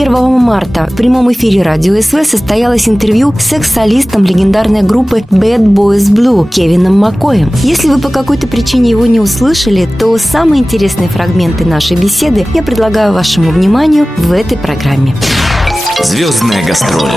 1 марта в прямом эфире радио СВ состоялось интервью с экс-солистом легендарной группы Bad Boys Blue Кевином Маккоем. Если вы по какой-то причине его не услышали, то самые интересные фрагменты нашей беседы я предлагаю вашему вниманию в этой программе. Звездная гастроль.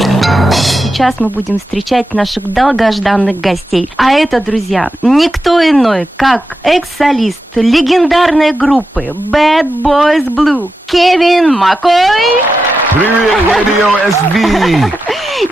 Сейчас мы будем встречать наших долгожданных гостей. А это, друзья, никто иной, как экс-солист легендарной группы Bad Boys Blue Кевин Маккой. Привет, Радио СВ!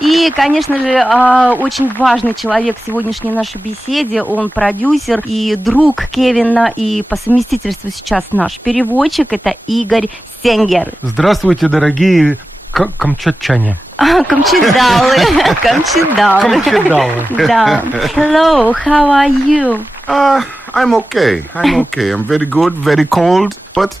И, конечно же, а, очень важный человек в сегодняшней нашей беседе. Он продюсер и друг Кевина, и по совместительству сейчас наш переводчик. Это Игорь Сенгер. Здравствуйте, дорогие к- камчатчане. А, Камчедалы. Камчедалы. Камчедалы. Да. Hello, how are you? Uh, I'm okay. I'm okay. I'm very good, very cold, but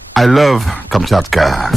I love Kamchatka.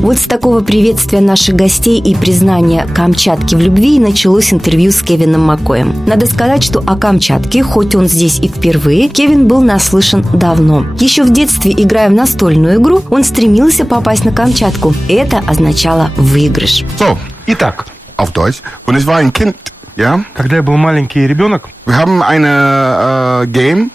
Вот с такого приветствия наших гостей и признания Камчатки в любви и началось интервью с Кевином Маккоем. Надо сказать, что о Камчатке, хоть он здесь и впервые, Кевин был наслышан давно. Еще в детстве, играя в настольную игру, он стремился попасть на Камчатку. Это означало выигрыш. So, Итак, auf Deutsch. Und ich war ein Kind, ja. когда я был маленький ребенок, Wir haben eine äh, Game,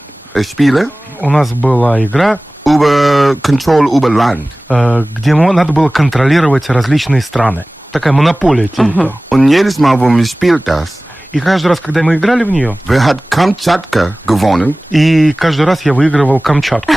äh, Spiele, у нас была игра, über Control über Land. э, где мо- надо было контролировать различные страны. Такая монополия типа. Und jedes Mal, wo man spielt das, И каждый раз, когда мы играли в нее, wer hat Kamchatka gewonnen, и каждый раз я выигрывал Камчатку.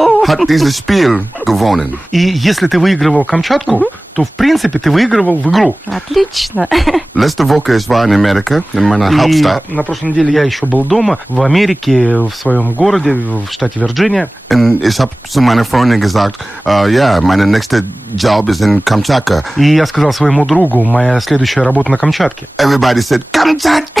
hat dieses Spiel gewonnen. И если ты выигрывал Камчатку, то в принципе ты выигрывал в игру. Отлично. Letzte Woche, ich war in Amerika, in meiner И на прошлой неделе я еще был дома, в Америке, в своем городе, в штате Вирджиния. Und ich habe zu meiner Freundin gesagt, äh, ja, meine nächste Job ist in Kamchatka. И я сказал своему другу, моя следующая работа на Камчатке. Everybody said, Kamchatka!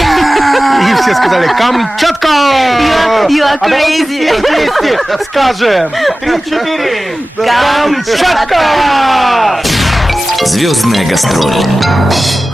И все сказали «Камчатка!» You are А crazy. вместе скажем «Три-четыре! Камчатка!» Звездная гастроль.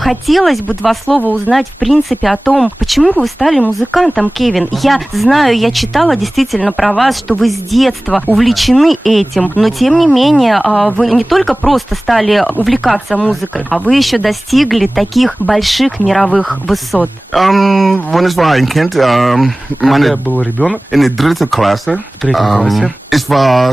Хотелось бы два слова узнать, в принципе, о том, почему вы стали музыкантом, Кевин. Я знаю, я читала действительно про вас, что вы с детства увлечены этим, но тем не менее а, вы не только просто стали увлекаться музыкой, а вы еще достигли таких больших мировых высот. Kind, ähm, Когда я был ребенок, В третьем ähm, классе. war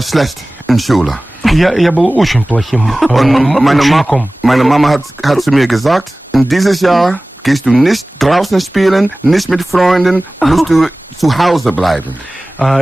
schlecht in Schule. я, я был очень плохим э, Und meine, Ma учеником. meine Mama hat, hat zu mir gesagt, in dieses Jahr gehst du nicht draußen spielen, nicht mit Freunden, musst du zu Hause bleiben.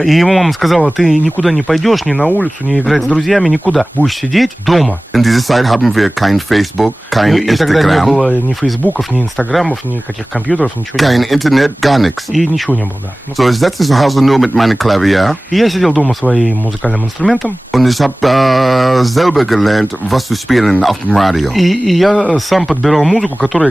И ему мама сказала, ты никуда не пойдешь, ни на улицу, ни играть с друзьями, никуда. Будешь сидеть дома. In dieser Zeit haben wir kein Facebook, kein И, и тогда не было ни фейсбуков, ни инстаграмов, никаких компьютеров, ничего не kein Internet, gar nichts. И ничего не было, да. Ну, So, ich sitze zu Hause nur mit meinem Klavier И я сидел дома своим музыкальным инструментом, und ich habe äh, selber gelernt, was zu spielen auf dem Radio. и, и я сам подбирал музыку, которая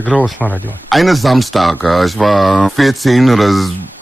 игралась на радио. Eines Samstag, äh, ich war 14 oder 16 Jahre alt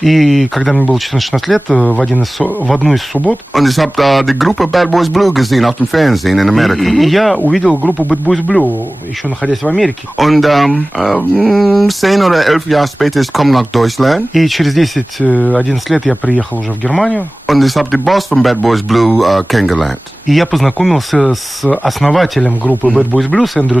И когда мне было 14-16 лет, э, в, один из, в одну из суббот, und ich habe äh, die Gruppe Bad Boys Blue gesehen auf dem Fernsehen in и, Amerika. и я увидел группу Bad Boys Blue, еще находясь в Америке. Und ähm, ähm, 10 oder 11 Jahre später, ich komme nach Deutschland И через 10-11 лет я приехал уже в Германию, und ich habe die Boss von Bad Boys Blue äh, kennengelernt. И я познакомился с основателем группы Bad Boys Blue, с Эндрю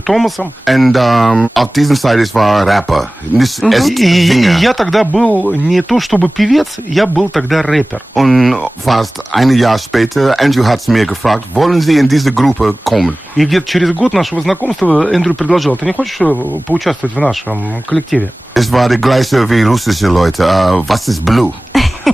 Томасом. Und ähm, auf dieser Zeit, ich war Rapper, nicht erst И, и я тогда был не то чтобы певец, я был тогда рэпер. Und fast ein Jahr später, Andrew hat mir gefragt, wollen Sie in diese Gruppe kommen? И где-то через год нашего знакомства Эндрю предложил, ты не хочешь э, поучаствовать в нашем коллективе? Ich war die gleiche wie russische Leute. Was ist Blue?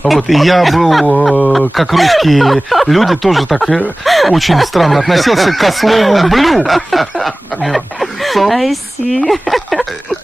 Вот, и я был, э, как русские люди, тоже так э, очень странно относился к слову «блю». I see.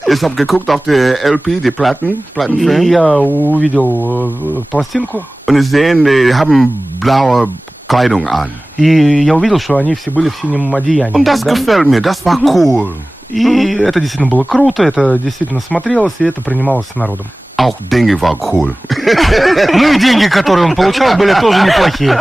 Ich habe geguckt auf die LP, die Platten, И Plattenfilm. я увидел э, пластинку, Und ich sehe, die haben blaue Kleidung an. и я увидел, что они все были в синем одеянии. Und das да? gefällt mir, das war cool. И это действительно было круто, это действительно смотрелось, и это принималось народом. Auch Dinge war cool. Ну и деньги, которые он получал, были тоже неплохие.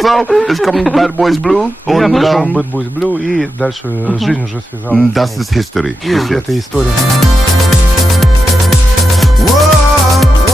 so, es kommt Bad Boys Blue Я und пошел в Bad Boys Blue, и дальше жизнь уже связала. das ist History. И это история.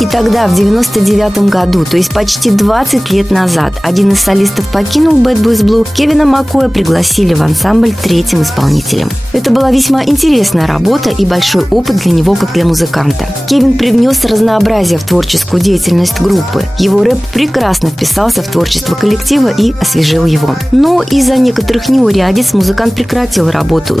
И тогда, в 99 году, то есть почти 20 лет назад, один из солистов покинул Bad Boys Blue, Кевина Маккоя пригласили в ансамбль третьим исполнителем. Это была весьма интересная работа и большой опыт для него, как для музыканта. Кевин привнес разнообразие в творческую деятельность группы. Его рэп прекрасно вписался в творчество коллектива и освежил его. Но из-за некоторых неурядиц музыкант прекратил работу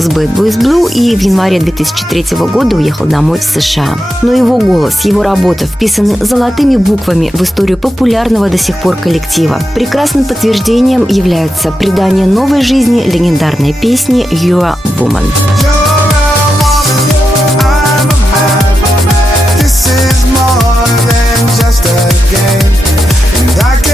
с Bad Boys Blue и в январе 2003 года уехал домой в США. Но его голос, его работа вписаны золотыми буквами в историю популярного до сих пор коллектива. Прекрасным подтверждением является придание новой жизни легендарной песни «You are Woman».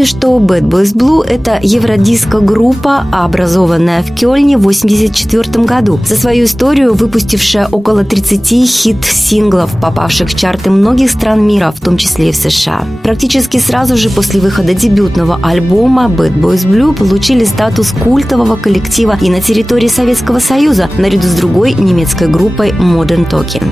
Напомню, что Bad Boys Blue – это евродиско-группа, образованная в Кёльне в 1984 году. За свою историю выпустившая около 30 хит-синглов, попавших в чарты многих стран мира, в том числе и в США. Практически сразу же после выхода дебютного альбома Bad Boys Blue получили статус культового коллектива и на территории Советского Союза, наряду с другой немецкой группой Modern Talking.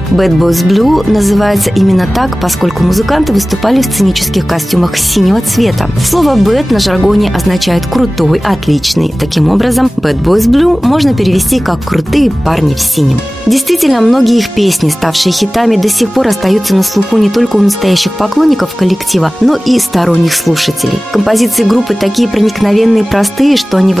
Bad Boys Blue называется именно так, поскольку музыканты выступали в сценических костюмах синего цвета. Слово «bad» на жаргоне означает «крутой», «отличный». Таким образом, Bad Boys Blue можно перевести как «крутые парни в синем». Действительно, многие их песни, ставшие хитами, до сих пор остаются на слуху не только у настоящих поклонников коллектива, но и сторонних слушателей. Композиции группы такие проникновенные и простые, что они в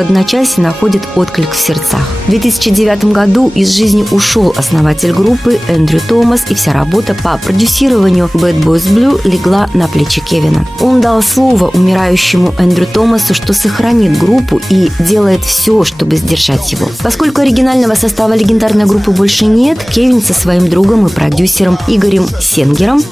одночасье находят отклик в сердцах. В 2009 году из жизни ушел основатель группы Эндрю Томас, и вся работа по продюсированию Bad Boys Blue легла на плечи Кевина. Он дал слово умирающему Эндрю Томасу, что сохранит группу и делает все, чтобы сдержать его. Поскольку оригинального состава легендарной группы больше нет, Кевин со своим другом и продюсером Игорем Сенгером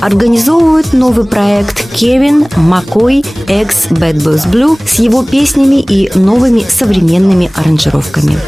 организовывает новый проект Кевин Маккой X Bad Boys Blue с его песнями и новыми современными аранжировками.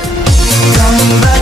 Come back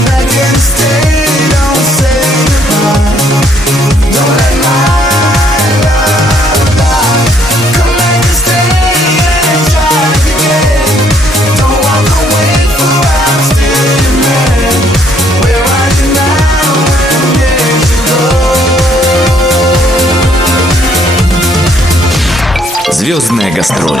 Звездная гастроль.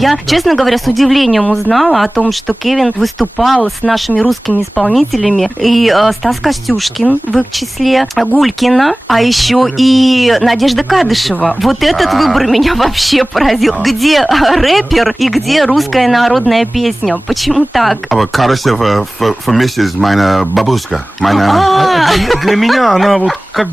Я, честно говоря, с удивлением узнала о том, что Кевин выступал с нашими русскими исполнителями. И э, Стас Костюшкин в их числе, Гулькина, а еще и Надежда Кадышева. Вот этот выбор меня вообще поразил. Где э, рэпер и где русская народная песня? Почему так? Aber Karashev für, für mich ist meine Babuschka. Meine, А Для, для меня она вот как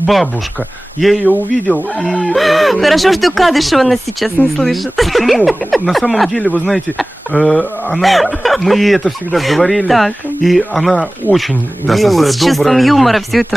бабушка. Я ее увидел и... э, Хорошо, что Кадышева нас сейчас не слышит. Почему? На самом деле, вы знаете, э, она, мы ей это всегда говорили, Так. и она очень Да, милая, С чувством добрая юмора все это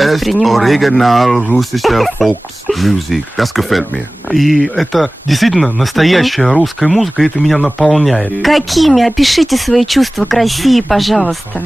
Volksmusik. Das gefällt mir. И это действительно настоящая русская музыка, и это меня наполняет. Какими? Опишите свои чувства к России, пожалуйста.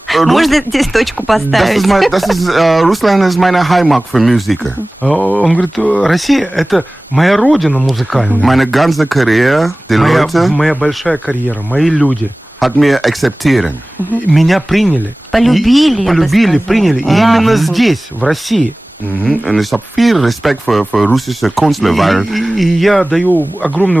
Можно здесь точку поставить? ist mein, das ist, äh, Russland ist meine Heimat für Musiker. Он говорит, «Э, Россия – это моя родина музыкальная, Meine ganze Karriere, die моя, Leute, моя большая карьера, мои люди. hat mir akzeptieren. Меня приняли. Полюбили, И- полюбили, приняли. И именно здесь, в России. Und ich habe viel Respekt für, für russische Künstler, weil, И, и я даю огромное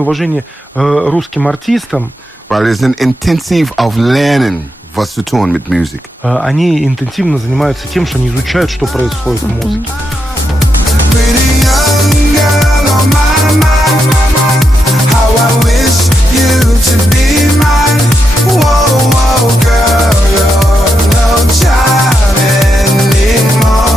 уважение э, русским артистам. weil die sind intensiv auf Lernen, was zu tun mit Musik. Э, Они интенсивно занимаются тем, что они изучают, что происходит в музыке.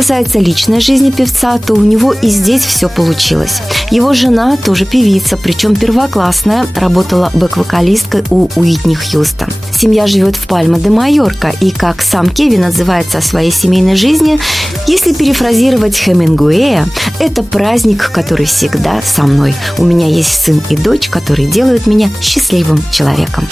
Касается личной жизни певца, то у него и здесь все получилось. Его жена тоже певица, причем первоклассная, работала бэк-вокалисткой у Уитни Хьюстон. Семья живет в Пальма де Майорка, и как сам Кевин отзывается о своей семейной жизни, если перефразировать Хемингуэя, это праздник, который всегда со мной. У меня есть сын и дочь, которые делают меня счастливым человеком.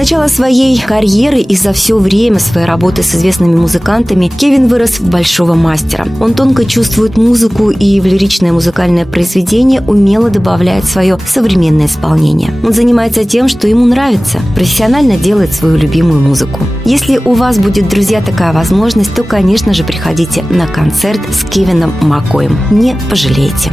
Начала своей карьеры и за все время своей работы с известными музыкантами Кевин вырос в большого мастера. Он тонко чувствует музыку и в лиричное музыкальное произведение умело добавляет свое современное исполнение. Он занимается тем, что ему нравится, профессионально делает свою любимую музыку. Если у вас будет, друзья, такая возможность, то, конечно же, приходите на концерт с Кевином Макоем. Не пожалеете.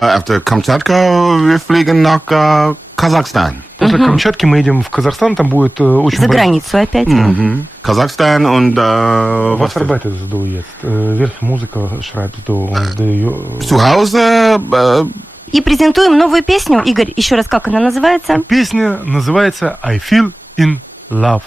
After Kamchatka, we're fliegen nach uh, Kazakhstan. После Камчатки мы едем в Казахстан, там будет э, очень За большой- границу опять. Mhm. Kasachstan und uh, Was arbeitet du jetzt? Äh, welche Musiker schreibst du? Und, zu Hause И презентуем новую песню. Игорь, еще раз, как она называется? Песня называется I Feel in Love.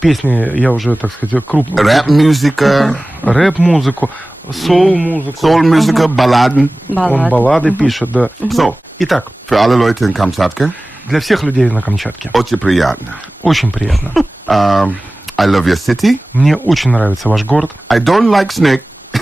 Песни, я уже, так сказать, круп... Rap-Musiker, рэп-музыку, соул-музыку. Soul-Musiker, Balladen. Он баллады пишет, да. So, Итак, für alle Leute in Kamchatka, для всех людей на Камчатке. очень приятно. Очень приятно. Um, I love your city. Мне очень нравится ваш город. I don't like snake,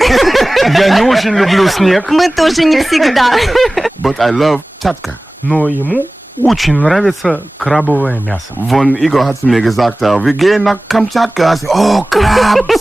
Я не очень люблю снег, Мы тоже не всегда. but I love Chatka. но ему очень нравится крабовое мясо. Von Igor hat zu mir gesagt, wir gehen nach said, oh, crabs.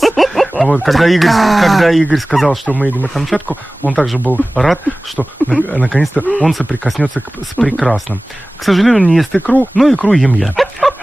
А Вот, когда Игорь, когда Игорь сказал, что мы едем на Камчатку, он также был рад, что на- наконец-то он соприкоснется к- с прекрасным. К сожалению, не ест икру, но икру ем я.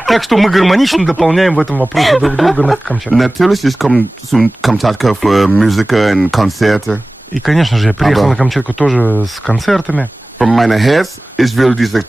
Так что мы гармонично дополняем в этом вопросе друг друга на Камчатке. Natürlich, zu Kamchatka für Musiker und Konzerte. И, конечно же, я приехал на Камчатку тоже с концертами. Von meiner Herz, ich will diese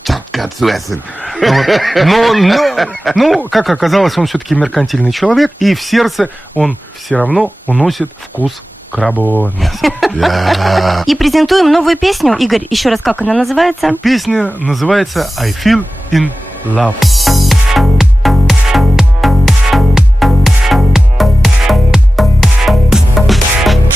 essen. Вот. Но, но- ну, как оказалось, он все-таки меркантильный человек, и в сердце он все равно уносит вкус крабового мяса. И презентуем новую песню. Игорь, еще раз, как она называется? Песня называется I Feel in Love.